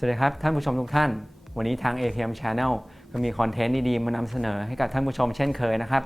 สวัสดีครับ ท่านผู้ชมทุกท่าน วันนี้ทาง APM Channel ก็มีคอนเทนต์ดีๆมานำเสนอให้กับท่านผู้ชมเช่นเคยนะครับ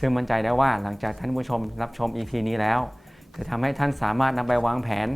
ซึ่งมั่นใจได้ว่าหลังจากท่านผู้ชมรับชม EP นี้แล้ว จะทำให้ท่านสามารถนำไปวางแผน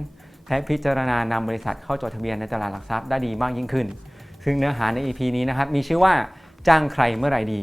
และพิจารณานำบริษัทเข้าจดทะเบียนในตลาดหลักทรัพย์ได้ดีมากยิ่งขึ้น ซึ่งเนื้อหาใน EP นี้นะครับมีชื่อว่าจ้างใครเมื่อไหร่ดี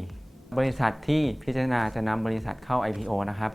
บริษัทที่พิจารณาจะนำบริษัทเข้า IPO นะครับ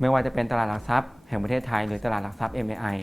ไม่ว่าจะเป็นตลาดหลักทรัพย์แห่งประเทศไทยหรือตลาดหลักทรัพย์ MAI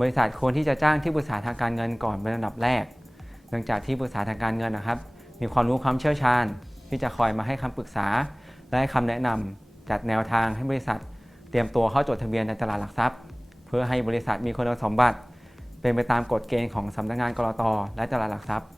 บริษัทควรที่จะจ้างที่ปรึกษาทางการเงินก่อนเป็นอันดับแรก เนื่องจากที่ปรึกษาทางการเงินนะครับ มีความรู้ความเชี่ยวชาญ ที่จะคอยมาให้คำปรึกษา และให้คำแนะนำจัดแนวทางให้บริษัท เตรียมตัวเข้าจดทะเบียนในตลาดหลักทรัพย์ เพื่อให้บริษัทมีคุณสมบัติ เป็นไปตามกฎเกณฑ์ของสำนักงานกรตและตลาดหลักทรัพย์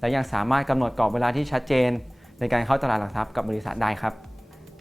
และยังสามารถกำหนดกรอบเวลาที่ชัดเจน ในการเข้าตลาดหลักทรัพย์กับบริษัทได้ครับ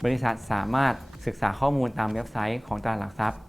บริษัทสามารถศึกษาข้อมูลตามเว็บไซต์ของตลาดหลักทรัพย์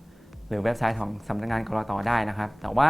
รือเว็บไซต์ของสำนักงานกรตได้นะครับ แต่ว่า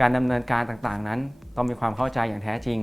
การดำเนินการต่างๆนั้น ต้องมีความเข้าใจอย่างแท้จริง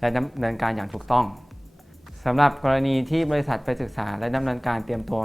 และดำเนินการอย่างถูกต้องสำหรับกรณีที่บริษัทไปศึกษาและดำเนินการเตรียมตัว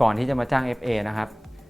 ก่อนที่จะมาจ้าง FA นะครับ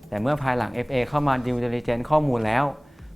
แต่เมื่อภายหลัง FA เข้ามา due diligence ข้อมูลแล้ว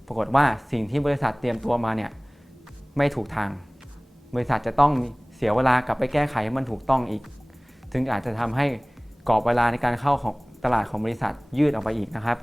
ปรากฏว่าสิ่งที่บริษัทเตรียมตัวมาเนี่ยไม่ถูกทาง บริษัทจะต้องเสียเวลากลับไปแก้ไขให้มันถูกต้องอีกซึ่งอาจจะทำให้กรอบเวลาในการเข้าของตลาดของบริษัทยืดออกไปอีกนะครับ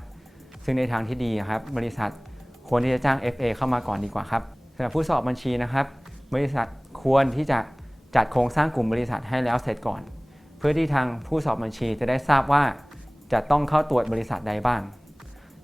ซึ่งในทางที่ดีครับบริษัทควรที่จะจ้าง FA เข้ามาก่อนดีกว่าครับสำหรับผู้สอบบัญชีนะครับ บริษัทควรที่จะจัดโครงสร้างกลุ่มบริษัทให้แล้วเสร็จก่อน เพื่อที่ทางผู้สอบบัญชีจะได้ทราบว่าจะต้องเข้าตรวจบริษัทใดบ้าง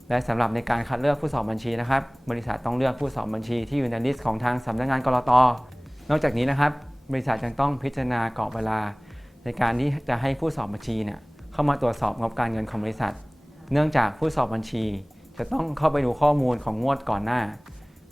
และสำหรับในการคัดเลือกผู้สอบบัญชีนะครับ บริษัทต้องเลือกผู้สอบบัญชีที่อยู่ในลิสต์ของทางสำนักงานกรตนอกจากนี้นะครับ บริษัทยังต้องพิจารณากรอบเวลา ในการที่จะให้ผู้สอบบัญชีเนี่ยเข้ามาตรวจสอบงบการเงินของบริษัท เนื่องจากผู้สอบบัญชี จะต้องเข้าไปดูข้อมูลของงวดก่อนหน้า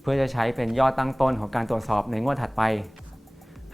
เพื่อจะใช้เป็นยอดตั้งต้นของการตรวจสอบในงวดถัดไป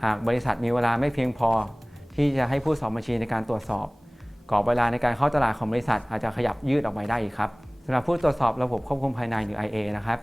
หากบริษัทมีเวลาไม่เพียงพอ ที่จะให้ผู้สอบบัญชีในการตรวจสอบกรอบเวลาในการเข้าตลาดของบริษัทอาจจะขยับยืดออกไปได้อีกครับสำหรับผู้ตรวจสอบระบบควบคุมภายในหรือ IA นะครับ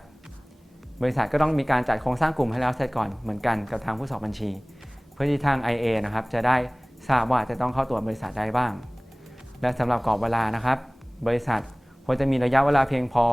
บริษัทก็ต้องมีการจัดโครงสร้างกลุ่มให้แล้วเสร็จก่อนเหมือนกันกับทางผู้สอบบัญชี เพื่อที่ทาง IA นะครับจะได้ทราบว่าจะต้องเข้าตรวจบริษัทใดบ้าง และสำหรับกรอบเวลานะครับ บริษัทควรจะมีระยะเวลาเพียงพอ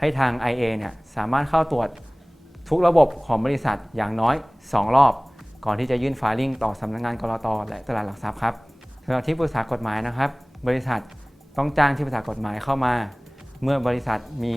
ให้ทาง IA เนี่ยสามารถเข้าตรวจทุกระบบของบริษัทอย่างน้อย 2 รอบ ก่อนที่จะยื่นไฟลิ่งต่อสำนักงานกรตและตลาดหลักทรัพย์ครับสำหรับที่ปรึกษากฎหมายนะครับ บริษัทต้องจ้างที่ปรึกษากฎหมายเข้ามา เมื่อบริษัทมี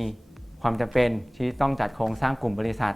ความจำเป็นที่ต้องจัดโครงสร้างกลุ่มบริษัท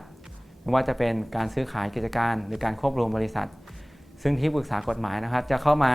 ไม่ว่าจะเป็นการซื้อขายกิจการหรือการควบรวมบริษัท ซึ่งที่ปรึกษากฎหมายนะครับ จะเข้ามา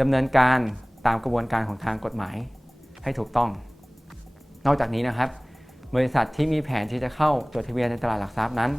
ดำเนินการตามกระบวนการของทางกฎหมาย ให้ถูกต้อง นอกจากนี้นะครับ บริษัทที่มีแผนที่จะเข้าจดทะเบียนในตลาดหลักทรัพย์นั้น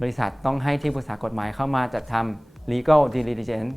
บริษัทต้องให้ที่ปรึกษากฎหมายเข้ามาจัดทำ legal diligence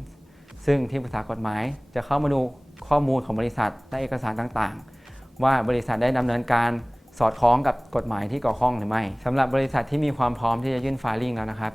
ซึ่งที่ปรึกษากฎหมายจะเข้ามาดูข้อมูลของบริษัทและเอกสารต่างๆ ว่าบริษัทได้ดำเนินการสอดคล้องกับกฎหมายที่เกี่ยวข้องหรือไม่สำหรับบริษัทที่มีความพร้อมที่จะยื่นไฟลิ่งแล้วนะครับ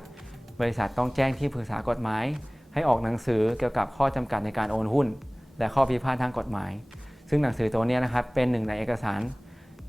บริษัทต้องแจ้งที่ปรึกษากฎหมาย ให้ออกหนังสือเกี่ยวกับข้อจำกัดในการโอนหุ้น และข้อพิพาททางกฎหมาย ซึ่งหนังสือตัวนี้นะครับเป็นหนึ่งในเอกสาร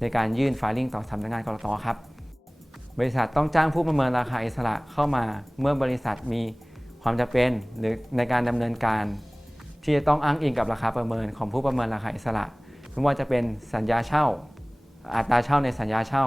ในการยื่นไฟลิ่งต่อสำนักงานกรตครับ บริษัทต้องจ้างผู้ประเมินราคาอิสระเข้ามาเมื่อบริษัทมีความจำเป็นหรือในการดำเนินการ ที่จะต้องอ้างอิงกับราคาประเมินของผู้ประเมินราคาอิสระไม่ว่าจะเป็นสัญญาเช่า อัตราเช่าในสัญญาเช่า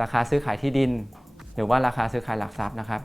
ราคาซื้อขายที่ดิน หรือว่าราคาซื้อขายหลักทรัพย์นะครับ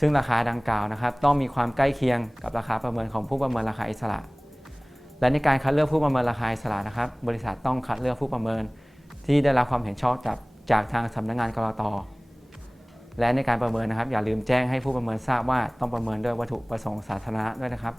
ซึ่งราคาดังกล่าวนะครับ ต้องมีความใกล้เคียงกับราคาประเมินของผู้ประเมินราคาอิสระ และในการคัดเลือกผู้ประเมินราคาอิสระนะครับ บริษัทต้องคัดเลือกผู้ประเมิน ที่ได้รับความเห็นชอบจากจากทางสำนักงานกรตและในการประเมินนะครับ อย่าลืมแจ้งให้ผู้ประเมินทราบว่าต้องประเมินด้วยวัตถุประสงค์สาธารณะด้วยนะครับ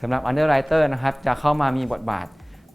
สำหรับ underwriter นะครับจะเข้ามามีบทบาท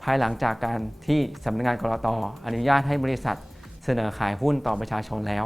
ภายหลังจากการที่สำนักงานกรตอนุญาตให้บริษัทเสนอขายหุ้นต่อประชาชนแล้ว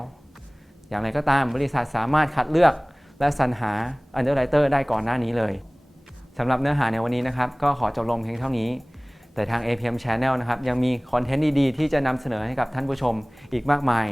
อย่างไรก็ตามบริษัทสามารถคัดเลือกและสรรหา underwriter ได้ก่อนหน้านี้เลย สำหรับเนื้อหาในวันนี้นะครับ ก็ขอจบลงเพียงเท่านี้ แต่ทาง APM Channel นะครับ ยังมีคอนเทนต์ดีๆ ที่จะนำเสนอให้กับท่านผู้ชมอีกมากมาย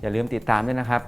อย่าลืมติดตามด้วยนะครับ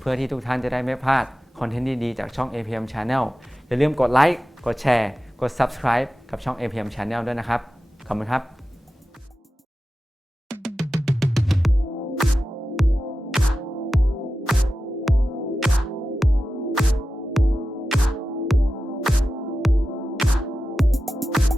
เพื่อที่ทุกท่านจะได้ไม่พลาดคอนเทนต์ดีๆ จากช่อง APM Channel อย่าลืมกดไลค์กดแชร์ กด subscribe กับช่อง APM Channel ด้วยนะครับ ขอบคุณครับ